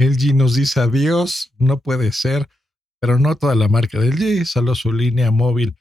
LG nos dice adiós, no puede ser, pero no toda la marca del LG, solo su línea móvil.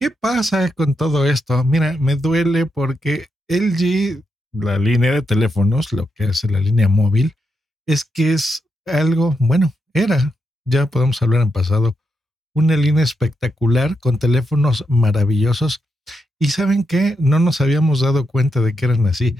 ¿Qué pasa con todo esto? Mira, me duele porque LG, la línea de teléfonos, lo que es la línea móvil, es que es algo, bueno, era, ya podemos hablar en pasado, una línea espectacular con teléfonos maravillosos. Y saben qué, no nos habíamos dado cuenta de que eran así.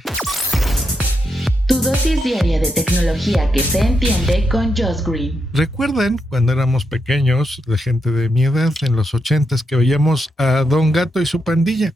Tu dosis diaria de tecnología que se entiende con Josh Green. ¿Recuerdan cuando éramos pequeños, de gente de mi edad, en los ochentas, que veíamos a Don Gato y su pandilla?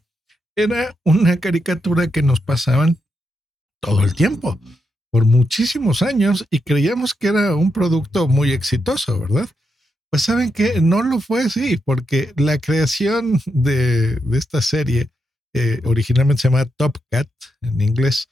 Era una caricatura que nos pasaban todo el tiempo, por muchísimos años, y creíamos que era un producto muy exitoso, ¿verdad? Pues saben que no lo fue así, porque la creación de, esta serie, eh, originalmente se llama Top Cat en inglés,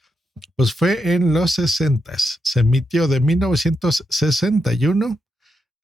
pues fue en los 60. Se emitió de 1961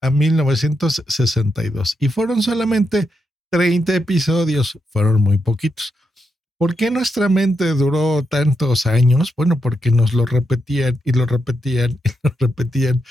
a 1962 y fueron solamente 30 episodios, fueron muy poquitos. ¿Por qué nuestra mente duró tantos años? Bueno, porque nos lo repetían y lo repetían y lo repetían,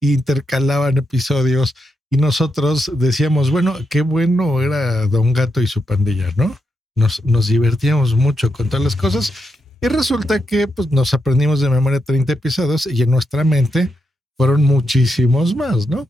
intercalaban episodios y nosotros decíamos, bueno, qué bueno era Don Gato y su pandilla, ¿no? Nos, nos divertíamos mucho con todas las cosas y resulta que pues, nos aprendimos de memoria 30 episodios y en nuestra mente fueron muchísimos más, ¿no?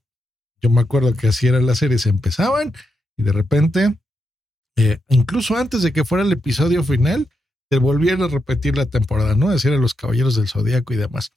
Yo me acuerdo que así eran las series, empezaban y de repente, eh, incluso antes de que fuera el episodio final, te volvían a repetir la temporada, ¿no? Decir a los Caballeros del Zodíaco y demás.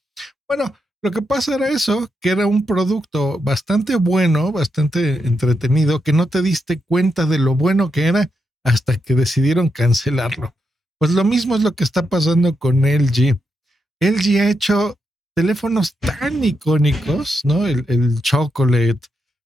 Bueno, lo que pasa era eso, que era un producto bastante bueno, bastante entretenido, que no te diste cuenta de lo bueno que era hasta que decidieron cancelarlo. Pues lo mismo es lo que está pasando con LG. LG ha hecho teléfonos tan icónicos, ¿no? El, Chocolate.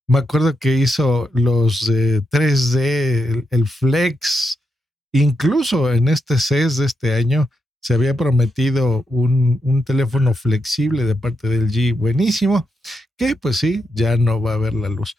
Me acuerdo que hizo los 3D, el, Flex. Incluso en este CES de este año se había prometido un, teléfono flexible de parte del G buenísimo, que pues sí, ya no va a ver la luz.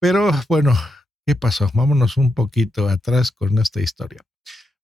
Pero bueno, ¿qué pasó? Vámonos un poquito atrás con esta historia.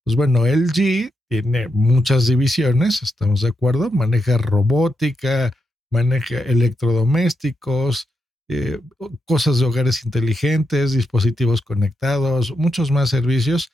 Pues bueno, LG tiene muchas divisiones, estamos de acuerdo, maneja robótica, maneja electrodomésticos, eh, cosas de hogares inteligentes, dispositivos conectados, muchos más servicios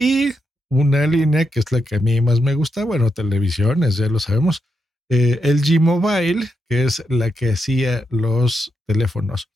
y una línea que es la que a mí más me gusta, bueno, televisiones, ya lo sabemos, eh, LG Mobile, que es la que hacía los teléfonos.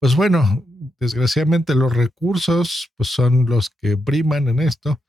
Pues bueno, desgraciadamente los recursos pues son los que priman en esto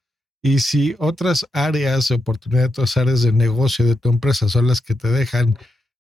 y si otras áreas de oportunidad, otras áreas de negocio de tu empresa son las que te dejan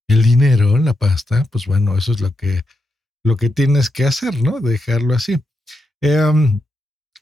el dinero, la pasta, pues bueno, eso es lo que, lo que tienes que hacer, ¿no? Dejarlo así. Em,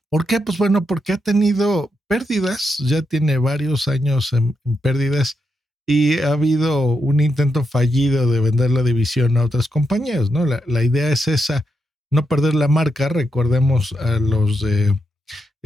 ¿Por qué? Pues bueno, porque ha tenido pérdidas, ya tiene varios años en, pérdidas y ha habido un intento fallido de vender la división a otras compañías, ¿no? La, la idea es esa, no perder la marca, recordemos a los de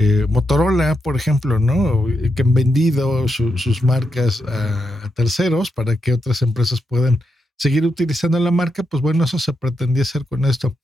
eh, Motorola, por ejemplo, ¿no? Que han vendido sus marcas a, terceros para que otras empresas puedan seguir utilizando la marca, pues bueno, eso se pretendía hacer con esto.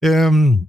Em,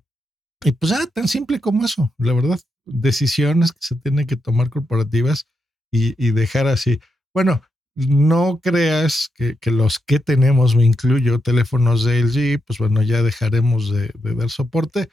y pues ya, tan simple como eso, la verdad. Decisiones que se tienen que tomar corporativas y, dejar así. Bueno, no creas que, los que tenemos, me incluyo, teléfonos de LG, pues bueno, ya dejaremos de dar soporte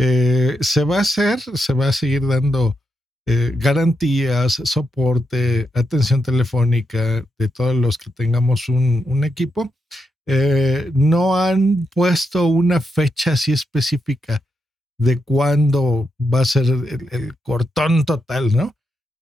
eh, se va a hacer, se va a seguir dando eh, garantías, soporte, atención telefónica de todos los que tengamos un, equipo. Eh, no han puesto una fecha así específica de cuándo va a ser el, cortón total, ¿no?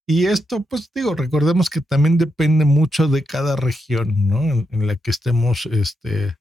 Y esto, pues digo, recordemos que también depende mucho de cada región, ¿no? En, en la que estemos este,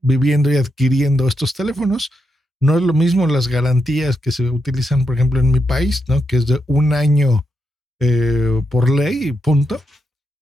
viviendo y adquiriendo estos teléfonos. No es lo mismo las garantías que se utilizan, por ejemplo, en mi país, ¿no? Que es de un año eh, por ley, punto.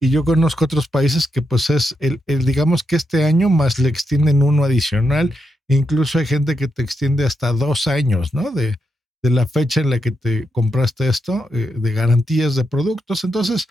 Y yo conozco otros países que pues es el, digamos que este año más le extienden uno adicional. Incluso hay gente que te extiende hasta dos años, ¿no? De, de la fecha en la que te compraste esto, eh, de garantías de productos. Entonces,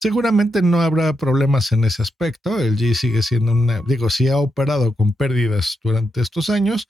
seguramente no habrá problemas en ese aspecto. El G sigue siendo una, digo, si ha operado con pérdidas durante estos años,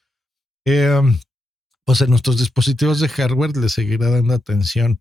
eh, pues en nuestros dispositivos de hardware le seguirá dando atención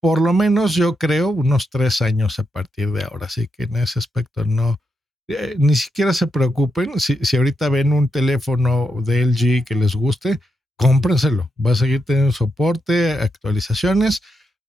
por lo menos yo creo unos tres años a partir de ahora. Así que en ese aspecto no, eh, ni siquiera se preocupen. Si, si ahorita ven un teléfono de LG que les guste, cómprenselo. Va a seguir teniendo soporte, actualizaciones,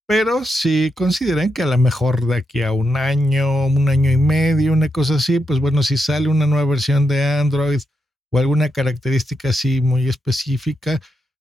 pero si consideren que a lo mejor de aquí a un año, un año y medio, una cosa así, pues bueno, si sale una nueva versión de Android o alguna característica así muy específica,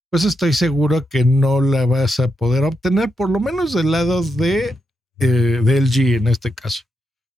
pues estoy seguro que no la vas a poder obtener, por lo menos del lado de, eh, LG en este caso,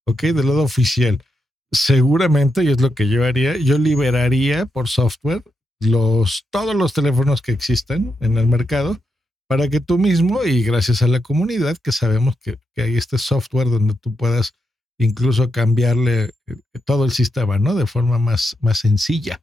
¿ok? Del lado oficial. Seguramente, y es lo que yo haría, yo liberaría por software los, todos los teléfonos que existen en el mercado para que tú mismo y gracias a la comunidad que sabemos que hay este software donde tú puedas incluso cambiarle eh, todo el sistema, ¿no? De forma más, más sencilla.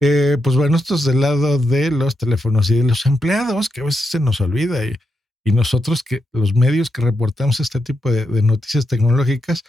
Eh, pues bueno, esto es del lado de los teléfonos y de los empleados, que a veces se nos olvida. Y, y nosotros, que los medios que reportamos este tipo de, de, noticias tecnológicas,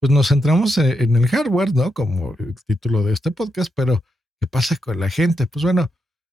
pues nos centramos en, en, el hardware, ¿no? Como el título de este podcast, pero ¿qué pasa con la gente? Pues bueno,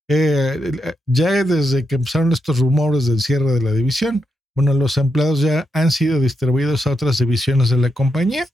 eh, ya desde que empezaron estos rumores del cierre de la división, bueno, los empleados ya han sido distribuidos a otras divisiones de la compañía.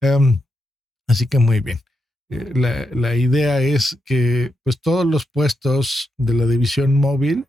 Um, así que muy bien. Eh, la, la, idea es que pues todos los puestos de la división móvil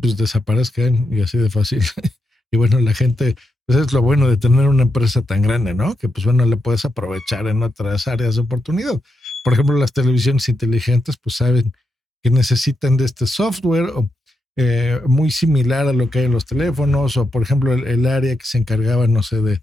pues desaparezcan y así de fácil. y bueno, la gente, pues es lo bueno de tener una empresa tan grande, ¿no? Que pues bueno, le puedes aprovechar en otras áreas de oportunidad. Por ejemplo, las televisiones inteligentes pues saben que necesitan de este software o, eh, muy similar a lo que hay en los teléfonos o por ejemplo el, área que se encargaba, no sé, de,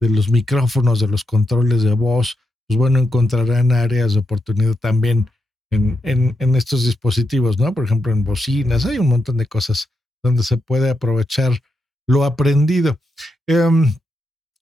de los micrófonos, de los controles de voz pues bueno, encontrarán áreas de oportunidad también en, en, estos dispositivos, ¿no? Por ejemplo, en bocinas, hay un montón de cosas donde se puede aprovechar lo aprendido. Eh,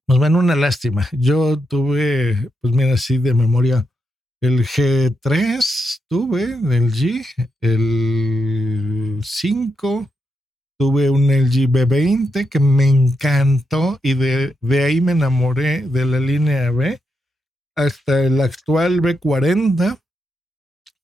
pues una lástima. Yo tuve, pues mira, así de memoria, el G3, tuve el G, el 5, tuve un LG B20 que me encantó y de, de ahí me enamoré de la línea B hasta el actual B40.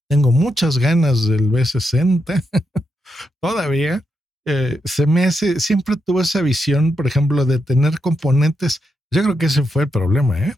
Tengo muchas ganas del B60 todavía. Eh, se me hace, siempre tuve esa visión, por ejemplo, de tener componentes, yo creo que ese fue el problema, ¿eh?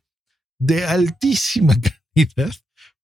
de altísima calidad,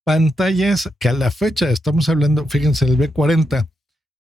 pantallas que a la fecha estamos hablando, fíjense, el B40,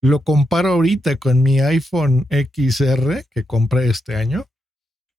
lo comparo ahorita con mi iPhone XR que compré este año,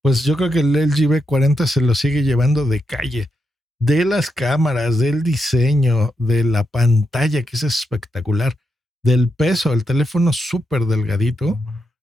pues yo creo que el LG B40 se lo sigue llevando de calle de las cámaras, del diseño, de la pantalla, que es espectacular, del peso, el teléfono súper delgadito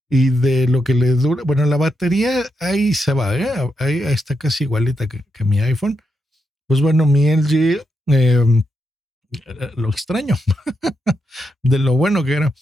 y de lo que le dura. Bueno, la batería ahí se va, ¿eh? ahí, está casi igualita que, que, mi iPhone. Pues bueno, mi LG, eh, lo extraño de lo bueno que era.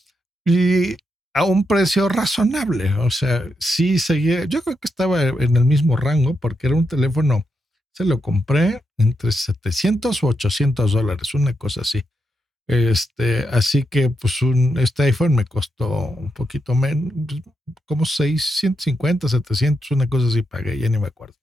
Y a un precio razonable. O sea, sí seguía, yo creo que estaba en el mismo rango porque era un teléfono se lo compré entre 700 o 800 dólares, una cosa así. Este, así que pues un, este iPhone me costó un poquito menos, como 650, 700, una cosa así pagué, ya ni me acuerdo.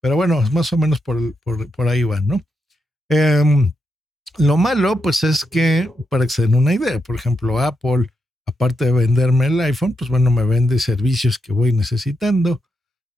Pero bueno, más o menos por, por, ahí va, ¿no? Eh, lo malo, pues es que, para que se den una idea, por ejemplo, Apple, aparte de venderme el iPhone, pues bueno, me vende servicios que voy necesitando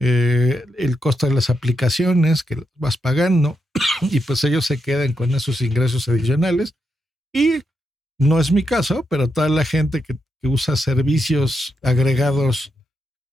eh, el costo de las aplicaciones que vas pagando y pues ellos se quedan con esos ingresos adicionales. Y no es mi caso, pero toda la gente que, que usa servicios agregados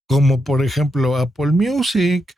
como por ejemplo Apple Music,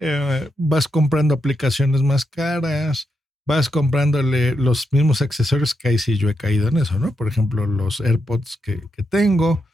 eh, vas comprando aplicaciones más caras, vas comprándole los mismos accesorios que ahí sí yo he caído en eso, ¿no? Por ejemplo, los AirPods que, que tengo,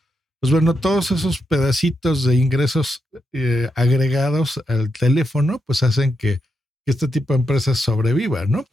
pues bueno, todos esos pedacitos de ingresos eh, agregados al teléfono, pues hacen que, este tipo de empresas sobrevivan, ¿no?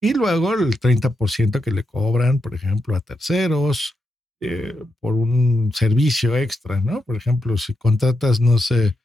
Y luego el 30% que le cobran, por ejemplo, a terceros eh, por un servicio extra, ¿no? Por ejemplo, si contratas, no sé,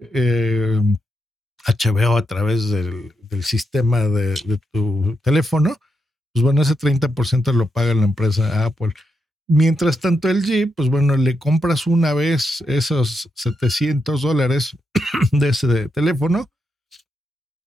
eh, HBO a través del, sistema de, tu teléfono, pues bueno, ese 30% lo paga la empresa Apple. Mientras tanto, el G, pues bueno, le compras una vez esos 700 dólares de ese teléfono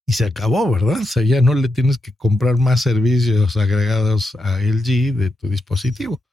y se acabó, ¿verdad? O sea, ya no le tienes que comprar más servicios agregados a LG de tu dispositivo.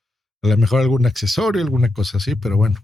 A lo mejor algún accesorio, alguna cosa así, pero bueno.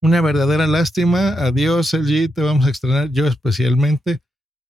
Una verdadera lástima. Adiós, LG, te vamos a extrañar, yo especialmente.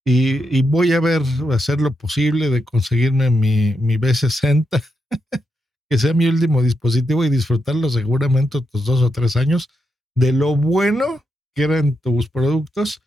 Y, voy a ver, hacer lo posible de conseguirme mi, mi B60 que sea mi último dispositivo y disfrutarlo seguramente otros dos o tres años de lo bueno que eran tus productos.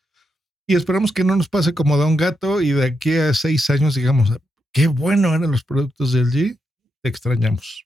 Y esperamos que no nos pase como Don Gato y de aquí a seis años digamos, qué bueno eran los productos del G. Te extrañamos.